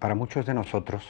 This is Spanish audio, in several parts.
Para muchos de nosotros,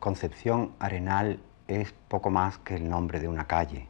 Concepción Arenal es poco más que el nombre de una calle,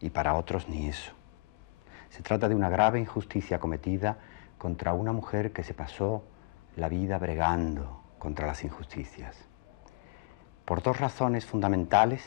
y para otros ni eso. Se trata de una grave injusticia cometida contra una mujer que se pasó la vida bregando contra las injusticias. Por dos razones fundamentales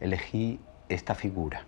elegí esta figura.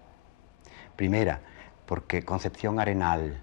Primera, porque Concepción Arenal,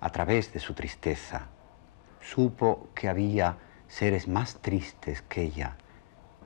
a través de su tristeza, supo que había seres más tristes que ella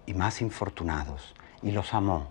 y más infortunados, y los amó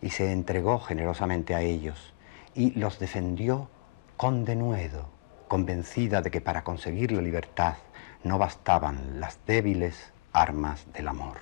y se entregó generosamente a ellos y los defendió con denuedo, convencida de que para conseguir la libertad no bastaban las débiles armas del amor.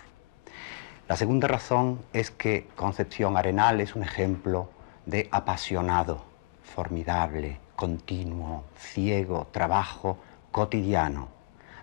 La segunda razón es que Concepción Arenal es un ejemplo de apasionado, formidable, continuo, ciego trabajo cotidiano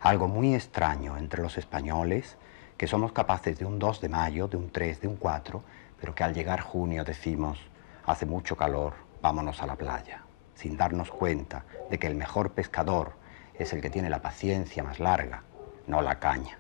algo muy extraño entre los españoles, que somos capaces de un 2 de mayo, de un 3, de un 4, pero que al llegar junio decimos, hace mucho calor, vámonos a la playa, sin darnos cuenta de que el mejor pescador es el que tiene la paciencia más larga, no la caña.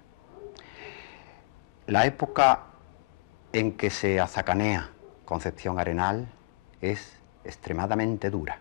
La época en que se azacanea Concepción Arenal es extremadamente dura.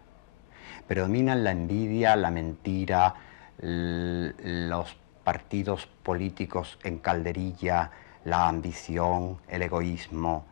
Predominan la envidia, la mentira, los partidos políticos en calderilla, la ambición, el egoísmo,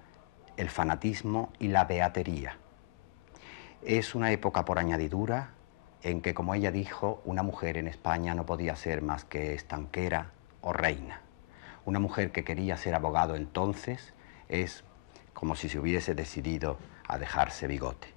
el fanatismo y la beatería. Es una época por añadidura en que, como ella dijo, una mujer en España no podía ser más que estanquera o reina. Una mujer que quería ser abogado entonces es como si se hubiese decidido a dejarse bigote.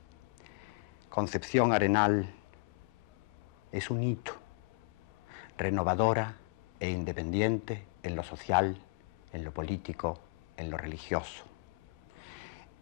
Concepción Arenal es un hito renovadora e independiente en lo social, en lo político, en lo religioso.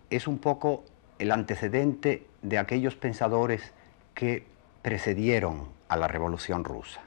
Es un poco el antecedente de aquellos pensadores que precedieron a la Revolución Rusa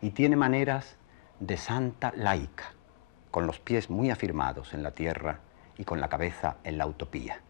y tiene maneras de santa laica, con los pies muy afirmados en la tierra y con la cabeza en la utopía.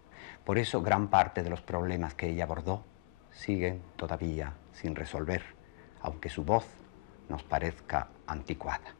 Por eso gran parte de los problemas que ella abordó siguen todavía sin resolver, aunque su voz nos parezca anticuada.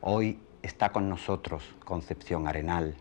Hoy está con nosotros Concepción Arenal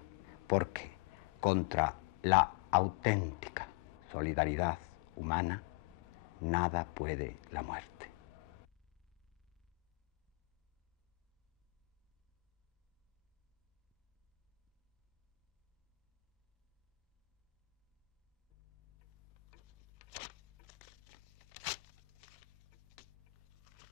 porque contra la auténtica solidaridad humana nada puede la muerte.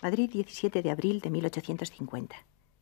Madrid, 17 de abril de 1850.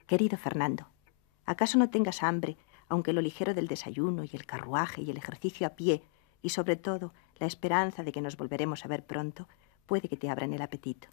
Querido Fernando, ¿acaso no tengas hambre, aunque lo ligero del desayuno y el carruaje y el ejercicio a pie, y sobre todo la esperanza de que nos volveremos a ver pronto, puede que te abran el apetito?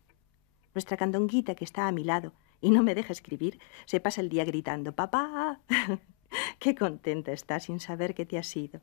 Nuestra candonguita, que está a mi lado y no me deja escribir, se pasa el día gritando, ¡Papá! ¡Qué contenta está sin saber que te has ido!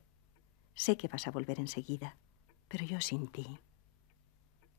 Sé que vas a volver enseguida, pero yo sin ti.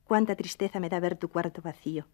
Cuánta tristeza me da ver tu cuarto vacío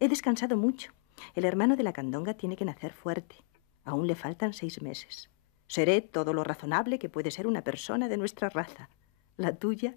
He descansado mucho. El hermano de la candonga tiene que nacer fuerte. Aún le faltan seis meses. Seré todo lo razonable que puede ser una persona de nuestra raza, la tuya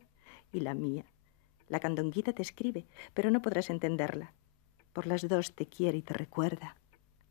y la mía. La candonguita te escribe, pero no podrás entenderla. Por las dos te quiere y te recuerda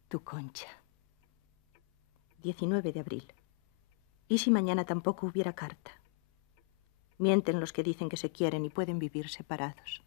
tu concha. 19 de abril. ¿Y si mañana tampoco hubiera carta? Mienten los que dicen que se quieren y pueden vivir separados.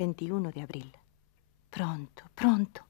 21 de abril. Pronto, pronto.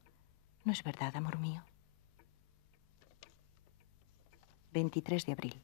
No es verdad, amor mío. 23 de abril.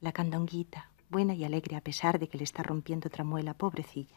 La candonguita, buena y alegre a pesar de que le está rompiendo otra muela, pobrecilla.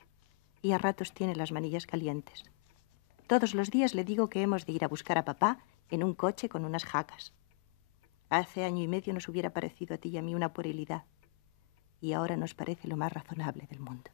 Y a ratos tiene las manillas calientes. Todos los días le digo que hemos de ir a buscar a papá en un coche con unas jacas. Hace año y medio nos hubiera parecido a ti y a mí una puerilidad. Y ahora nos parece lo más razonable del mundo.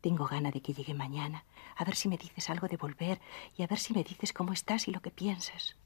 Tengo gana de que llegue mañana, a ver si me dices algo de volver y a ver si me dices cómo estás y lo que piensas.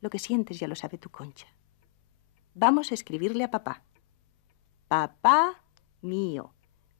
Lo que sientes ya lo sabe tu concha. Vamos a escribirle a papá. Papá mío,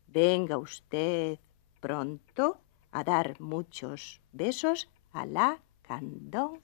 venga usted pronto a dar muchos besos a la candonga.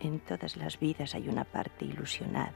En todas las vidas hay una parte ilusionada,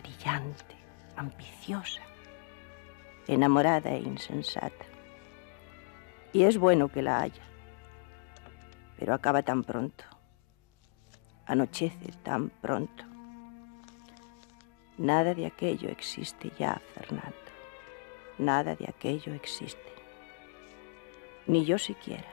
brillante, ambiciosa enamorada e insensata. Y es bueno que la haya, pero acaba tan pronto, anochece tan pronto. Nada de aquello existe ya, Fernando. Nada de aquello existe. Ni yo siquiera.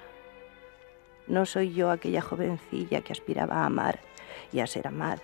No soy yo aquella jovencilla que aspiraba a amar y a ser amada,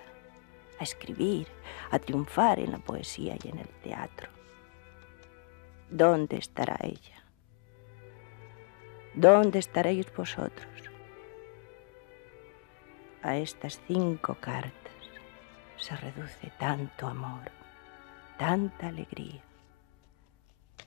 a escribir, a triunfar en la poesía y en el teatro. ¿Dónde estará ella? ¿Dónde estaréis vosotros? A estas cinco cartas se reduce tanto amor, tanta alegría,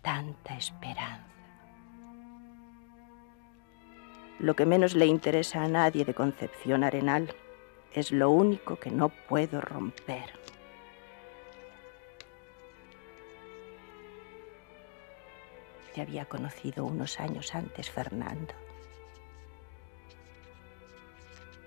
tanta esperanza. Lo que menos le interesa a nadie de Concepción Arenal es lo único que no puedo romper. Había conocido unos años antes, Fernando.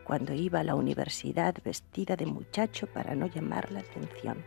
Cuando iba a la universidad vestida de muchacho para no llamar la atención.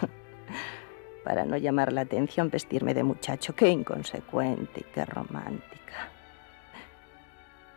para no llamar la atención vestirme de muchacho. Qué inconsecuente y qué romántica.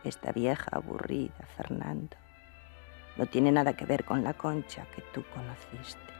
Esta vieja aburrida, Fernando, no tiene nada que ver con la concha que tú conociste.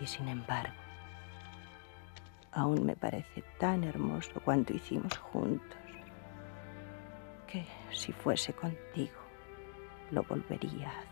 Y sin embargo, aún me parece tan hermoso cuanto hicimos juntos, que si fuese contigo lo volvería a hacer.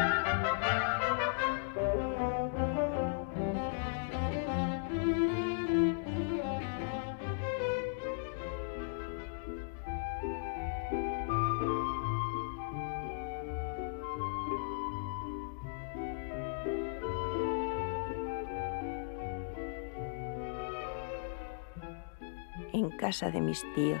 Casa de mis tíos,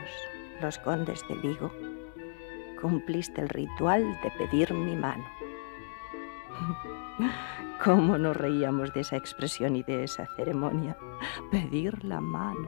los condes de Vigo, cumpliste el ritual de pedir mi mano. ¿Cómo nos reíamos de esa expresión y de esa ceremonia? Pedir la mano.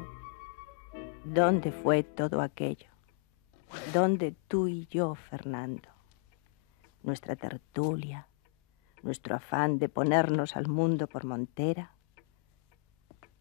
¿Dónde fue todo aquello? ¿Dónde tú y yo, Fernando? Nuestra tertulia, nuestro afán de ponernos al mundo por montera,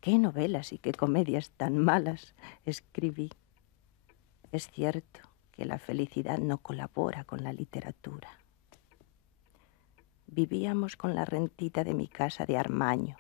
qué novelas y qué comedias tan malas escribí. Es cierto que la felicidad no colabora con la literatura. Vivíamos con la rentita de mi casa de Armaño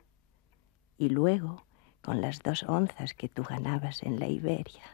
y luego con las dos onzas que tú ganabas en la Iberia.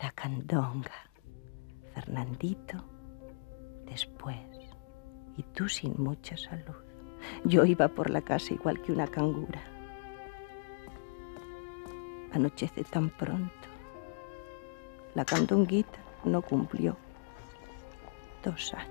La candonga, Fernandito, después, y tú sin mucha salud. Yo iba por la casa igual que una cangura anochece tan pronto. La candonguita no cumplió dos años.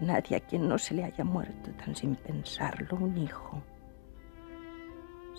Nadie a quien no se le haya muerto tan sin pensarlo un hijo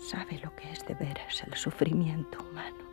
sabe lo que es de veras el sufrimiento humano.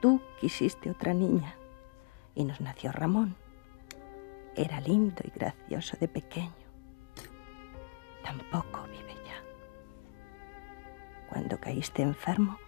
Tú quisiste otra niña y nos nació Ramón. Era lindo y gracioso de pequeño. Tampoco vive ya. Cuando caíste enfermo,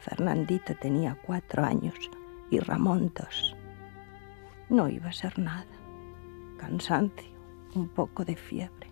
Fernandito tenía cuatro años y Ramón dos. No iba a ser nada. Cansancio, un poco de fiebre.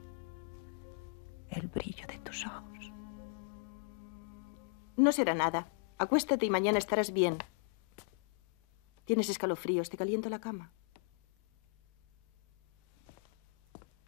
El brillo de tus ojos. No será nada. Acuéstate y mañana estarás bien. Tienes escalofríos, te caliento la cama.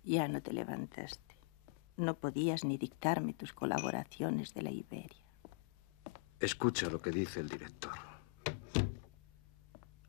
Ya no te levantaste. No podías ni dictarme tus colaboraciones de la Iberia. Escucha lo que dice el director.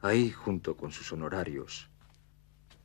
Ahí, junto con sus honorarios,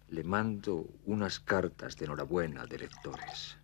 le mando unas cartas de enhorabuena de lectores.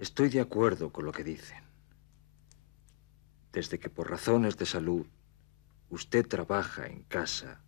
Estoy de acuerdo con lo que dicen. Desde que por razones de salud usted trabaja en casa,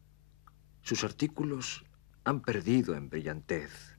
sus artículos han perdido en brillantez,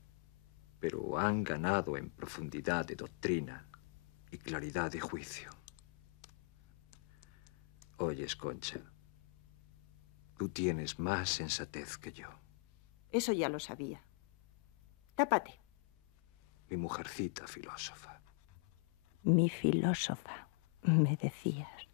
pero han ganado en profundidad de doctrina y claridad de juicio. Oyes, Concha, tú tienes más sensatez que yo. Eso ya lo sabía. Tápate. Mi mujercita filósofa. Mi filósofa, me decías.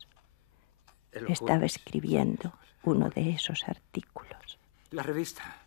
Estaba escribiendo uno de esos artículos. La revista.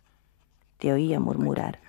Te oía murmurar,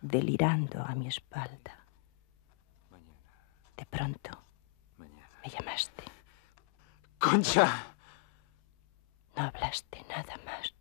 delirando a mi espalda. De pronto, me llamaste. Concha. No hablaste nada más.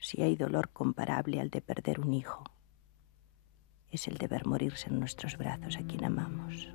Si hay dolor comparable al de perder un hijo, es el de ver morirse en nuestros brazos a quien amamos.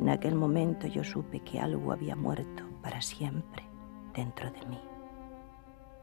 En aquel momento yo supe que algo había muerto para siempre dentro de mí.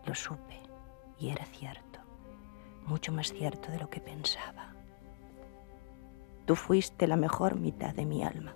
Lo supe y era cierto, mucho más cierto de lo que pensaba. Tú fuiste la mejor mitad de mi alma.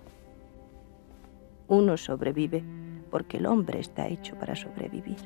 Uno sobrevive porque el hombre está hecho para sobrevivir.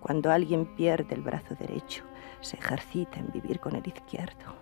Cuando alguien pierde el brazo derecho, se ejercita en vivir con el izquierdo.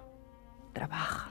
Trabaja,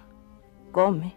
come,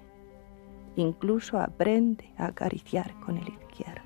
incluso aprende a acariciar con el izquierdo.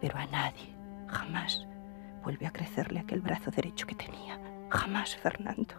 Pero a nadie, jamás, vuelve a crecerle aquel brazo derecho que tenía. Jamás, Fernando.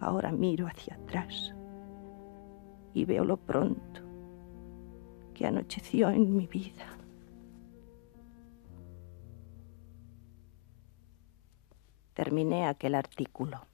Ahora miro hacia atrás y veo lo pronto que anocheció en mi vida. Terminé aquel artículo.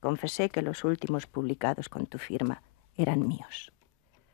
Confesé que los últimos publicados con tu firma eran míos.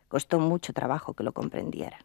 Costó mucho trabajo que lo comprendieran.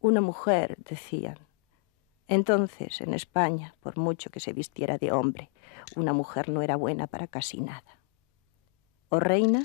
Una mujer, decían. Entonces, en España, por mucho que se vistiera de hombre, una mujer no era buena para casi nada. O reina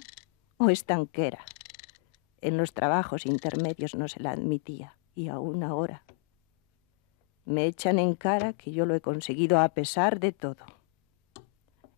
o estanquera. En los trabajos intermedios no se la admitía, y aún ahora. Me echan en cara que yo lo he conseguido a pesar de todo.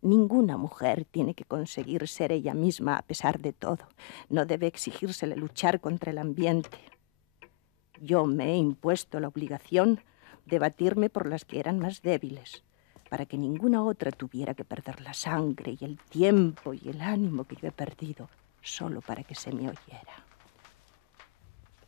Ninguna mujer tiene que conseguir ser ella misma a pesar de todo. No debe exigírsele luchar contra el ambiente. Yo me he impuesto la obligación de batirme por las que eran más débiles, para que ninguna otra tuviera que perder la sangre y el tiempo y el ánimo que yo he perdido solo para que se me oyera.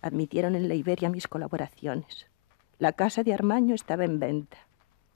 Admitieron en la Iberia mis colaboraciones. La casa de Armaño estaba en venta.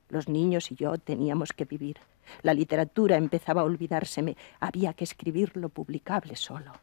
Los niños y yo teníamos que vivir. La literatura empezaba a olvidárseme. Había que escribir lo publicable solo.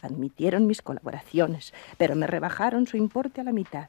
Admitieron mis colaboraciones, pero me rebajaron su importe a la mitad.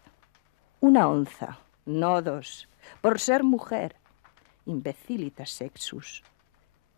Una onza, no dos, por ser mujer. Imbecilitas sexus.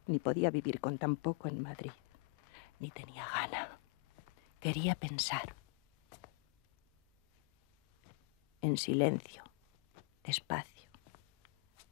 Ni podía vivir con tan poco en Madrid, ni tenía gana. Quería pensar. En silencio, despacio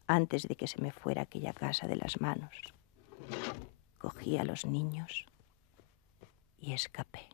antes de que se me fuera aquella casa de las manos. Cogí a los niños y escapé.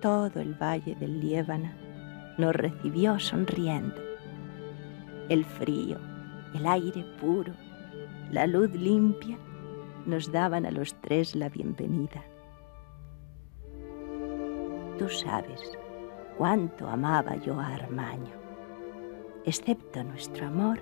Todo el valle del Liébana nos recibió sonriendo. El frío, el aire puro, la luz limpia nos daban a los tres la bienvenida. Tú sabes cuánto amaba yo a Armaño. Excepto nuestro amor,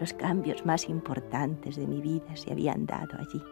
Los cambios más importantes de mi vida se habían dado allí.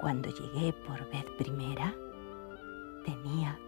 Cuando llegué por vez primera, tenía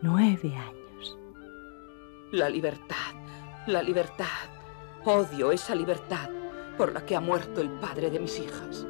nueve años. La libertad, la libertad. Odio esa libertad por la que ha muerto el padre de mis hijas.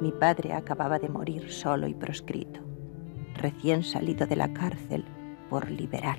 Mi padre acababa de morir solo y proscrito, recién salido de la cárcel por liberal.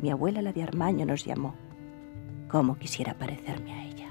Mi abuela, la de Armaño, nos llamó. Cómo quisiera parecerme a ella.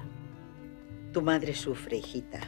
Tu madre sufre, hijita.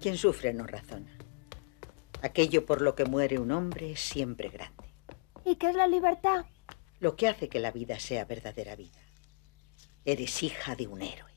Quien sufre no razona. Aquello por lo que muere un hombre es siempre grande. ¿Y qué es la libertad? Lo que hace que la vida sea verdadera vida. Eres hija de un héroe.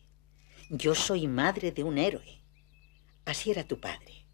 Yo soy madre de un héroe. Así era tu padre.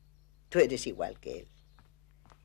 Tú eres igual que él.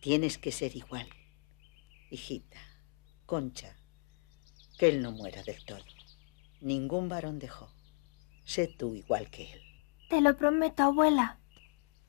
Tienes que ser igual. Hijita, Concha, que él no muera del todo. Ningún varón dejó. Sé tú igual que él. Te lo prometo, abuela.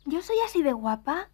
¿Yo soy así de guapa?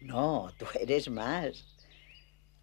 No, tú eres más.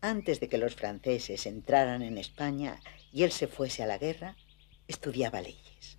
Antes de que los franceses entraran en España y él se fuese a la guerra, estudiaba leyes.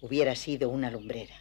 Hubiera sido una lumbrera.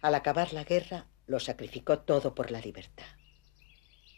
Al acabar la guerra, lo sacrificó todo por la libertad.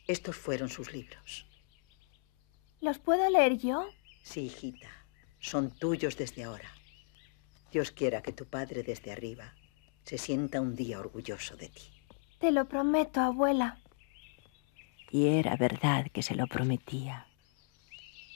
Estos fueron sus libros. ¿Los puedo leer yo? Sí, hijita. Son tuyos desde ahora. Dios quiera que tu padre desde arriba se sienta un día orgulloso de ti. Te lo prometo, abuela. Y era verdad que se lo prometía,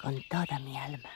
con toda mi alma.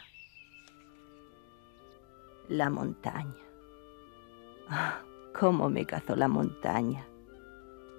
La montaña. Ah, cómo me cazó la montaña.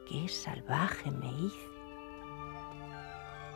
Qué salvaje me hice.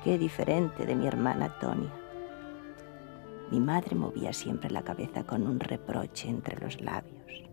Qué diferente de mi hermana Tonia. Mi madre movía siempre la cabeza con un reproche entre los labios.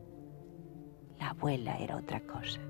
La abuela era otra cosa.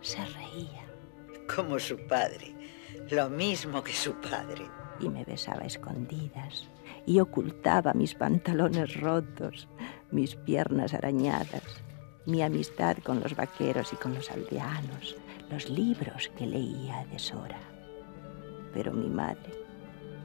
Se reía. Como su padre. Lo mismo que su padre. Y me besaba a escondidas y ocultaba mis pantalones rotos, mis piernas arañadas, mi amistad con los vaqueros y con los aldeanos, los libros que leía a deshora. Pero mi madre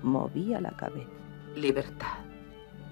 movía la cabeza. Libertad.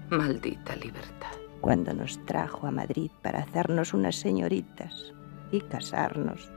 Maldita libertad. Cuando nos trajo a Madrid para hacernos unas señoritas y casarnos,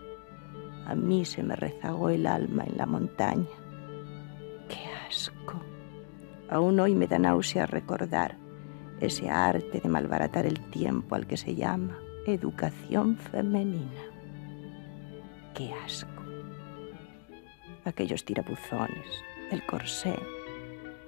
a mí se me rezagó el alma en la montaña. ¡Qué asco! Aún hoy me da náusea recordar ese arte de malbaratar el tiempo al que se llama educación femenina. ¡Qué asco! Aquellos tirabuzones, el corsé,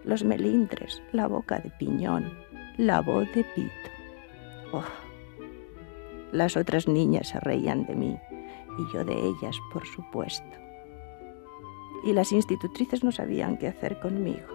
los melindres, la boca de piñón, la voz de pito. Oh. Las otras niñas se reían de mí y yo de ellas, por supuesto. Y las institutrices no sabían qué hacer conmigo,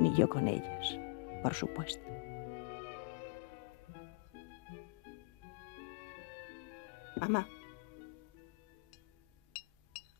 ni yo con ellas, por supuesto. Mamá,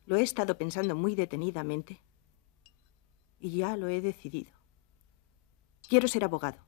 lo he estado pensando muy detenidamente y ya lo he decidido. Quiero ser abogado.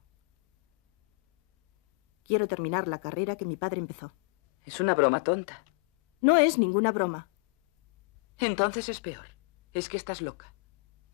Quiero terminar la carrera que mi padre empezó. Es una broma tonta. No es ninguna broma. Entonces es peor. Es que estás loca.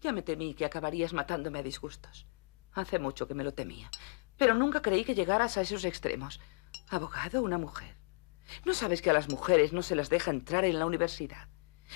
Ya me temí que acabarías matándome a disgustos. Hace mucho que me lo temía. Pero nunca creí que llegaras a esos extremos. Abogado, una mujer. ¿No sabes que a las mujeres no se las deja entrar en la universidad?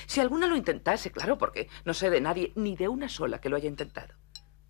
Si alguna lo intentase, claro, porque no sé de nadie, ni de una sola que lo haya intentado.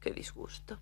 Qué disgusto.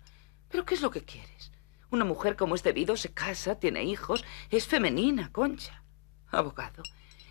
¿Pero qué es lo que quieres? Una mujer como es debido se casa, tiene hijos, es femenina, concha. Abogado.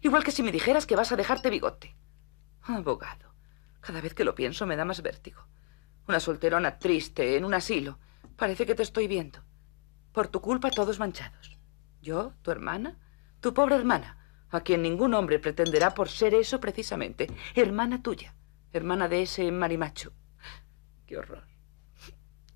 Igual que si me dijeras que vas a dejarte bigote. Abogado. Cada vez que lo pienso me da más vértigo. Una solterona triste en un asilo. Parece que te estoy viendo. Por tu culpa todos manchados. Yo, tu hermana, tu pobre hermana, a quien ningún hombre pretenderá por ser eso precisamente, hermana tuya, hermana de ese marimacho. Qué horror.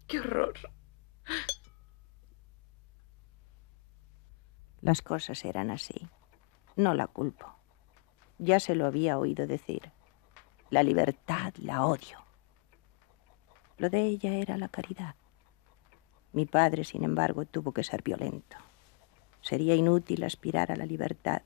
Qué horror. Las cosas eran así. No la culpo. Ya se lo había oído decir. La libertad la odio. Lo de ella era la caridad. Mi padre, sin embargo, tuvo que ser violento. Sería inútil aspirar a la libertad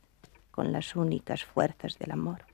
con las únicas fuerzas del amor.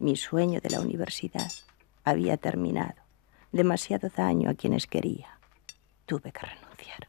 Mi sueño de la universidad había terminado. Demasiado daño a quienes quería. Tuve que renunciar.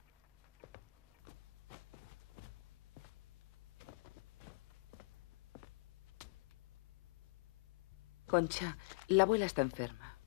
Concha, la abuela está enferma.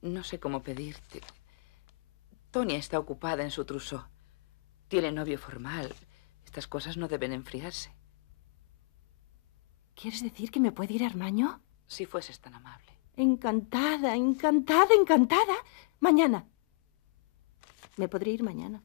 No sé cómo pedirte. Tonia está ocupada en su trousseau. Tiene novio formal. Estas cosas no deben enfriarse. ¿Quieres decir que me puede ir Armaño? Si fueses tan amable. Encantada, encantada, encantada. Mañana. Me podría ir mañana.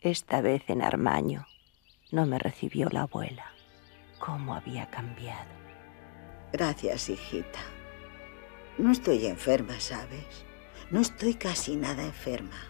Esta vez en Armaño no me recibió la abuela. ¿Cómo había cambiado? Gracias, hijita. No estoy enferma, ¿sabes? No estoy casi nada enferma.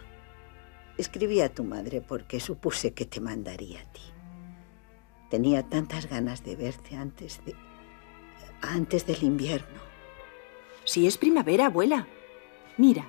Escribí a tu madre porque supuse que te mandaría a ti. Tenía tantas ganas de verte antes de... antes del invierno. Si es primavera, abuela. Mira.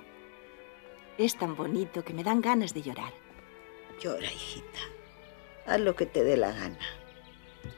Es tan bonito que me dan ganas de llorar. Llora, hijita. Haz lo que te dé la gana.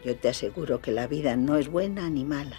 Yo te aseguro que la vida no es buena ni mala.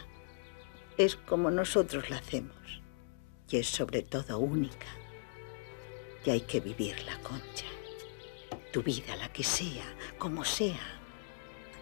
Es como nosotros la hacemos. Y es sobre todo única. Y hay que vivirla, Concha. Tu vida, la que sea, como sea,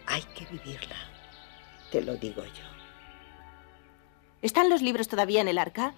hay que vivirla. Te lo digo yo. ¿Están los libros todavía en el arca?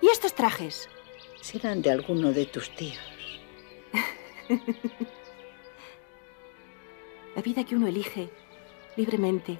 ¿Y estos trajes? Serán de alguno de tus tíos. La vida que uno elige libremente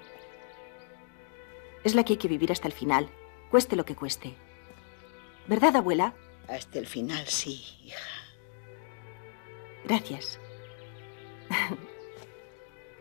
es la que hay que vivir hasta el final, cueste lo que cueste. ¿Verdad, abuela? Hasta el final, sí, hija. Gracias.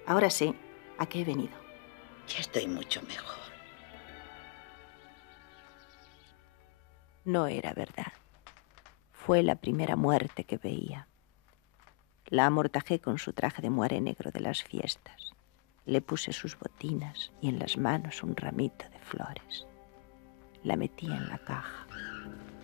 Ahora sé a qué he venido. Ya estoy mucho mejor. No era verdad. Fue la primera muerte que veía. La amortajé con su traje de muere negro de las fiestas. Le puse sus botinas y en las manos un ramito de flores. La metí en la caja.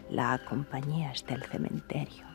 La acompañé hasta el cementerio.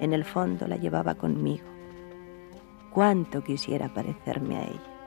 En el fondo la llevaba conmigo. Cuánto quisiera parecerme a ella.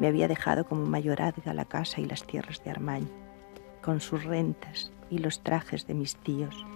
Me había dejado como mayorazga la casa y las tierras de Armaño, con sus rentas y los trajes de mis tíos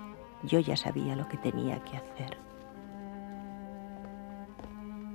yo ya sabía lo que tenía que hacer.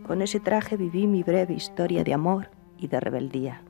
Con ese traje viví mi breve historia de amor y de rebeldía.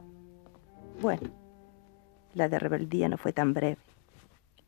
Bueno, la de rebeldía no fue tan breve.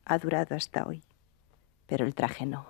Ha durado hasta hoy. Pero el traje no.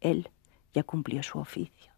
Él ya cumplió su oficio.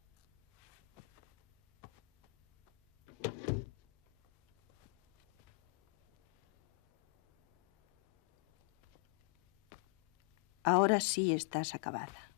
Ahora sí estás acabada.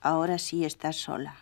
Ahora sí estás sola.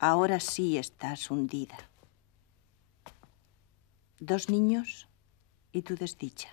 Ahora sí estás hundida. Dos niños y tu desdicha.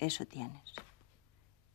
Eso tienes.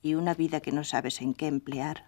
Y una vida que no sabes en qué emplear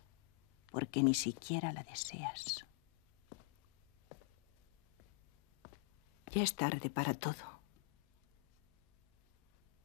porque ni siquiera la deseas. Ya es tarde para todo.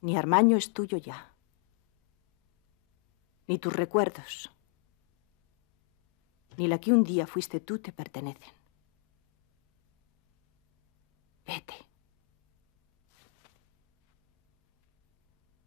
Ni Armaño es tuyo ya ni tus recuerdos, ni la que un día fuiste tú te pertenecen. Vete.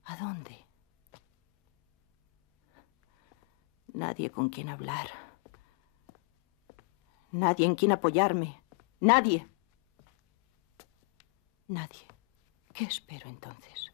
¿A dónde? Nadie con quien hablar. Nadie en quien apoyarme. Nadie. Nadie. ¿Qué espero entonces?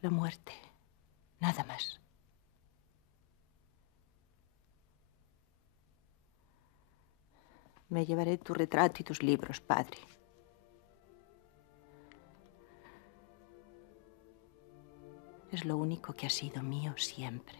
La muerte, nada más. Me llevaré tu retrato y tus libros, padre. Es lo único que ha sido mío siempre.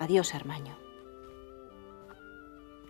Adiós, Armaño.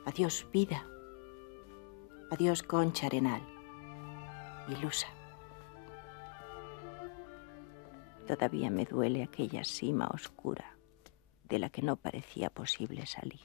Adiós, vida. Adiós, Concha Arenal ilusa. Todavía me duele aquella cima oscura de la que no parecía posible salir.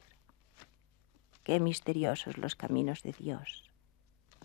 Qué misteriosos los caminos de Dios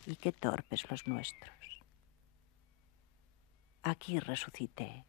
y qué torpes los nuestros. Aquí resucité,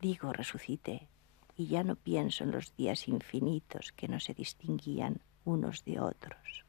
digo resucité, y ya no pienso en los días infinitos que no se distinguían unos de otros,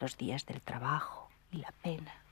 los días del trabajo y la pena,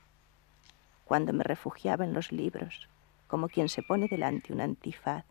cuando me refugiaba en los libros, como quien se pone delante un antifaz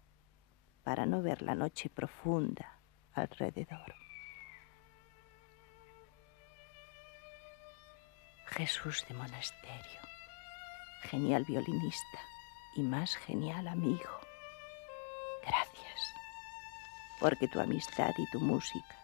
para no ver la noche profunda alrededor. Jesús de monasterio, genial violinista y más genial amigo. Gracias, porque tu amistad y tu música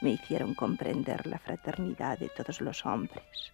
me hicieron comprender la fraternidad de todos los hombres,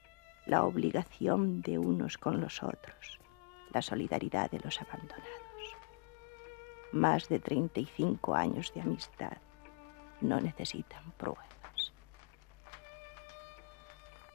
la obligación de unos con los otros, la solidaridad de los abandonados. Más de 35 años de amistad no necesitan pruebas.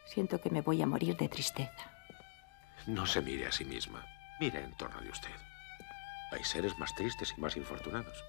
Siento que me voy a morir de tristeza. No se mire a sí misma. Mire en torno de usted. Hay seres más tristes y más infortunados.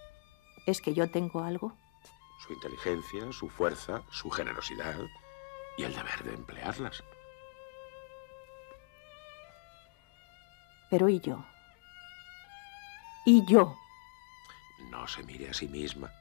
¿Es que yo tengo algo? Su inteligencia, su fuerza, su generosidad y el deber de emplearlas. Pero ¿y yo? ¿Y yo? No se mire a sí misma.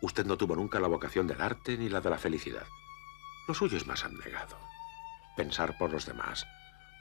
Usted no tuvo nunca la vocación del arte ni la de la felicidad. Lo suyo es más abnegado. Pensar por los demás,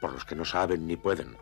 por los que no saben ni pueden,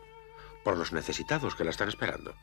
por los necesitados que la están esperando,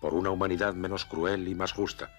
por una humanidad menos cruel y más justa,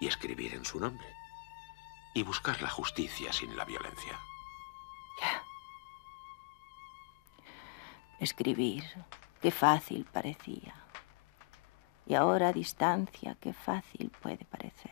y escribir en su nombre, y buscar la justicia sin la violencia. Ya. Escribir, qué fácil parecía. Y ahora a distancia, qué fácil puede parecer.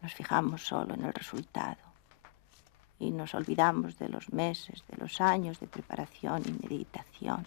Nos fijamos solo en el resultado y nos olvidamos de los meses, de los años de preparación y meditación,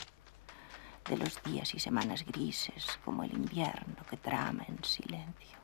de los días y semanas grises como el invierno que trama en silencio,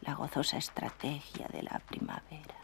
la gozosa estrategia de la primavera.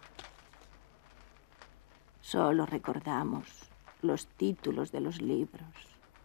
Solo recordamos los títulos de los libros,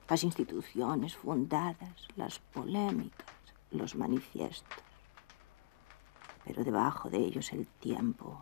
las instituciones fundadas, las polémicas, los manifiestos. Pero debajo de ellos el tiempo.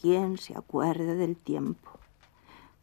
¿Quién se acuerda del tiempo?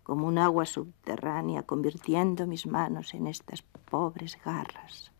Como un agua subterránea convirtiendo mis manos en estas pobres garras,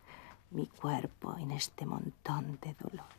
mi cuerpo en este montón de dolores.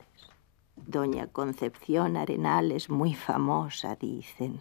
Doña Concepción Arenal es muy famosa, dicen.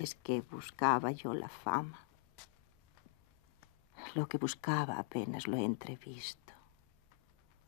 Es que buscaba yo la fama. Lo que buscaba apenas lo he entrevisto.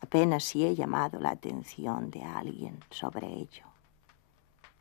Apenas si he llamado la atención de alguien sobre ello.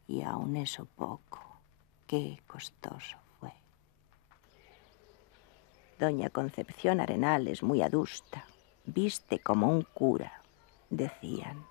Y aún eso poco, qué costoso fue. Doña Concepción Arenal es muy adusta, viste como un cura, decían.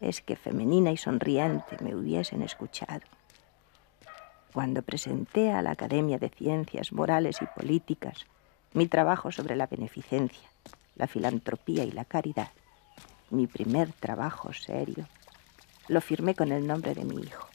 Es que femenina y sonriente me hubiesen escuchado. Cuando presenté a la Academia de Ciencias Morales y Políticas mi trabajo sobre la beneficencia, la filantropía y la caridad, mi primer trabajo serio, lo firmé con el nombre de mi hijo,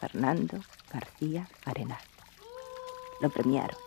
Fernando García Arenal. Lo premiaron,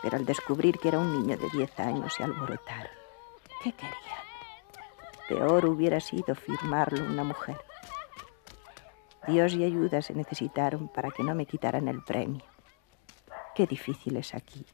pero al descubrir que era un niño de 10 años se alborotaron. ¿Qué querían? Peor hubiera sido firmarlo una mujer. Dios y ayuda se necesitaron para que no me quitaran el premio. Qué difícil es aquí,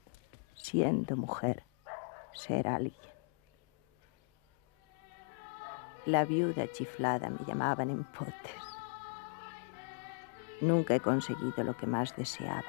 siendo mujer, ser alguien. La viuda chiflada me llamaban en potes. Nunca he conseguido lo que más deseaba,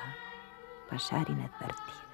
pasar inadvertida.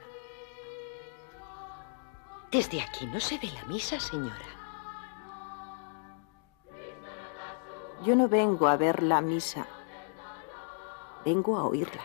Desde aquí no se ve la misa, señora. Yo no vengo a ver la misa, vengo a oírla.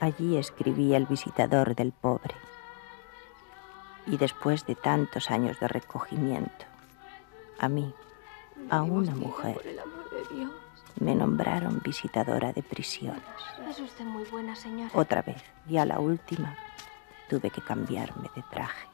Allí escribía el visitador del pobre. Y después de tantos años de recogimiento, a mí, a una mujer, me nombraron visitadora de prisiones. Es usted muy buena, señora. Otra vez, ya la última, tuve que cambiarme de traje.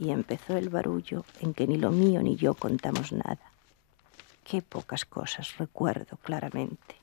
Y empezó el barullo en que ni lo mío ni yo contamos nada. Qué pocas cosas recuerdo claramente.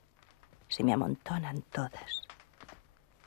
Se me amontonan todas.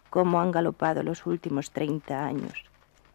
Cómo han galopado los últimos 30 años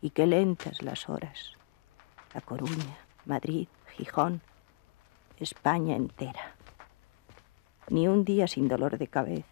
y qué lentas las horas. La Coruña, Madrid, Gijón, España entera. Ni un día sin dolor de cabeza,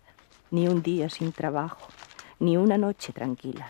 ni un día sin trabajo, ni una noche tranquila.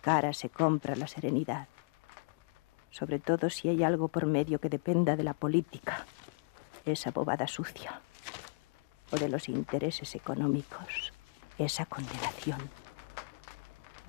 Cara se compra la serenidad, sobre todo si hay algo por medio que dependa de la política, esa bobada sucia, o de los intereses económicos, esa condenación.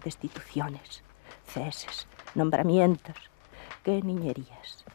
Destituciones, ceses, nombramientos, qué niñerías.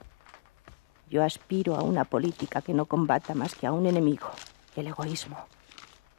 Yo aspiro a una política que no combata más que a un enemigo, el egoísmo,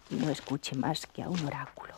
y no escuche más que a un oráculo,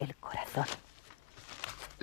el corazón.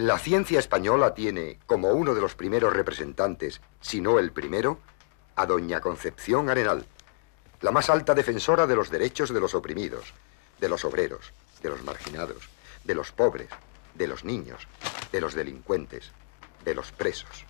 La ciencia española tiene como uno de los primeros representantes, si no el primero, a doña Concepción Arenal, la más alta defensora de los derechos de los oprimidos, de los obreros, de los marginados, de los pobres, de los niños, de los delincuentes, de los presos.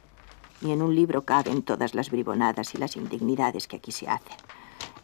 Y en un libro caben todas las bribonadas y las indignidades que aquí se hacen,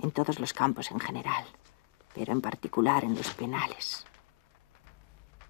en todos los campos en general, pero en particular en los penales.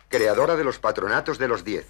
Creadora de los patronatos de los diez,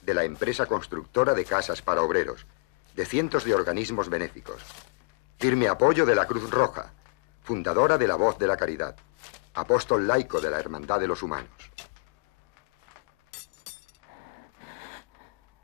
de la empresa constructora de casas para obreros, de cientos de organismos benéficos. Firme apoyo de la Cruz Roja, fundadora de la Voz de la Caridad, apóstol laico de la Hermandad de los Humanos.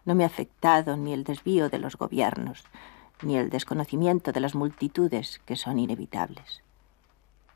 No me ha afectado ni el desvío de los gobiernos, ni el desconocimiento de las multitudes que son inevitables.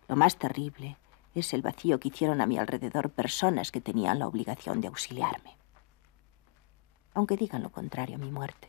Lo más terrible es el vacío que hicieron a mi alrededor personas que tenían la obligación de auxiliarme. Aunque digan lo contrario a mi muerte.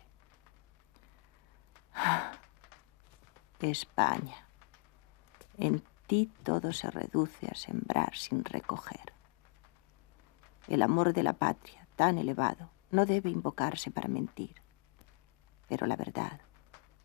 España. En ti todo se reduce a sembrar sin recoger. El amor de la patria, tan elevado, no debe invocarse para mentir. Pero la verdad,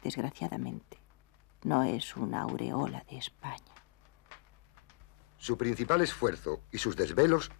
desgraciadamente, no es una aureola de España. Su principal esfuerzo y sus desvelos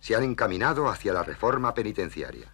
se han encaminado hacia la reforma penitenciaria.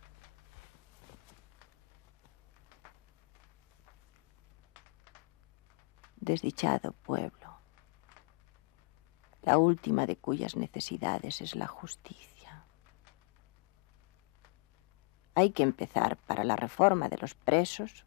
Desdichado pueblo, la última de cuyas necesidades es la justicia. Hay que empezar para la reforma de los presos,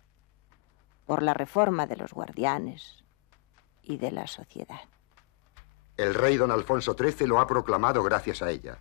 por la reforma de los guardianes y de la sociedad. El rey don Alfonso XIII lo ha proclamado gracias a ella.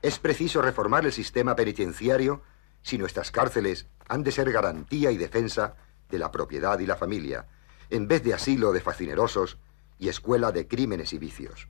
Es preciso reformar el sistema penitenciario si nuestras cárceles han de ser garantía y defensa de la propiedad y la familia, en vez de asilo de fascinerosos y escuela de crímenes y vicios.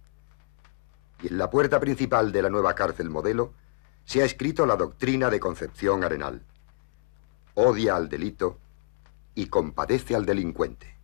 Y en la puerta principal de la nueva cárcel modelo se ha escrito la doctrina de Concepción Arenal. Odia al delito y compadece al delincuente.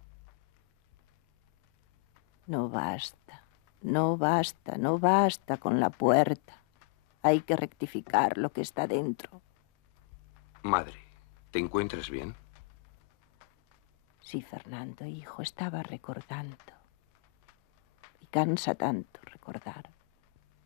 No basta, no basta, no basta con la puerta. Hay que rectificar lo que está dentro. Madre, ¿te encuentras bien? Sí, Fernando, hijo, estaba recordando. Y cansa tanto recordar.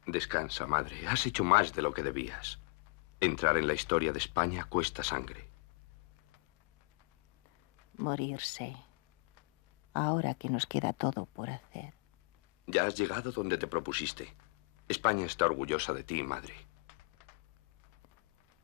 Descansa, madre. Has hecho más de lo que debías. Entrar en la historia de España cuesta sangre. Morirse. Ahora que nos queda todo por hacer. Ya has llegado donde te propusiste. España está orgullosa de ti, madre.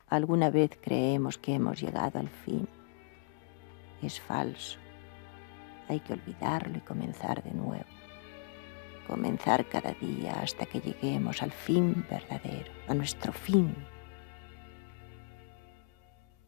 Alguna vez creemos que hemos llegado al fin. Es falso. Hay que olvidarlo y comenzar de nuevo comenzar cada día hasta que lleguemos al fin verdadero, a nuestro fin.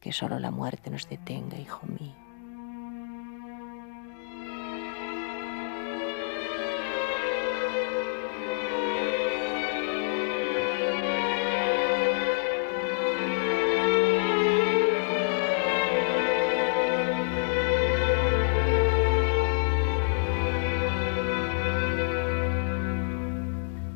Que solo la muerte nos detenga, hijo mío.